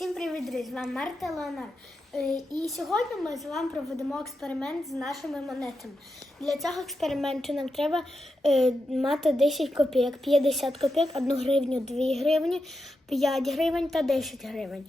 Всім привіт, друзі! З вами Марта Леонар. Е, І сьогодні ми з вами проведемо експеримент з нашими монетами. Для цього експерименту нам треба е, мати 10 копійок, 50 копійок, 1 гривню, 2 гривні, 5 гривень та 10 гривень.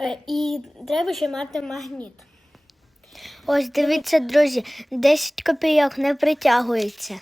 Е, І треба ще мати магніт. Ось дивіться, друзі, 10 копійок не притягується.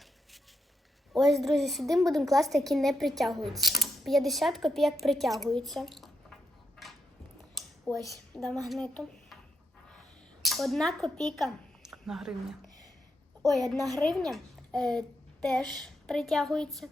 Ось, друзі, сюди будемо класти, які не притягуються. 50 копійок притягуються. Ось, до магниту. Одна копійка. на гривні. Ой, одна гривня е, теж притягується.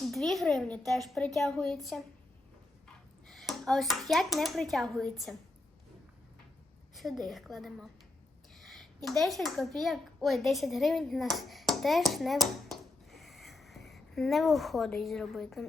Дві гривні теж притягується. А ось п'ять не притягується. Сюди їх кладемо. І 10 копійок, ой, 10 гривень у нас теж не, не виходить зробити.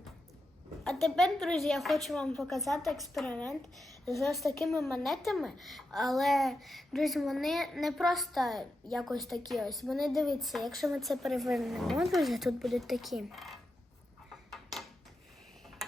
А тепер, друзі, я хочу вам показати експеримент з ось такими монетами. Але, друзі, вони не просто якось такі ось. Вони дивіться, якщо ми це перевернемо, друзі, тут будуть такі.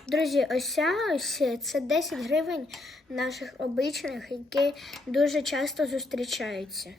Друзі, ось ось це 10 гривень наших обичних, які дуже часто зустрічаються.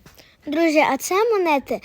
Друзі, а це монети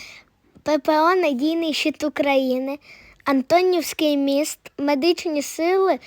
ППО Надійний щит України, Антонівський міст, медичні сили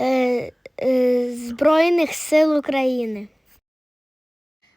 е, е, Збройних сил України.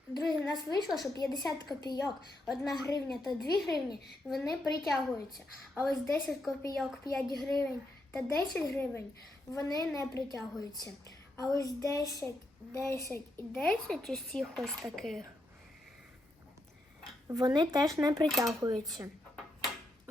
Друзі, в нас вийшло, що 50 копійок, 1 гривня та 2 гривні вони притягуються. А ось 10 копійок, 5 гривень та 10 гривень вони не притягуються. А ось 10, 10 і 10 ось цих ось таких вони теж не притягуються.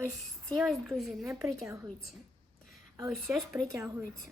Ось ці ось, друзі, не притягуються. А ось щось притягуються.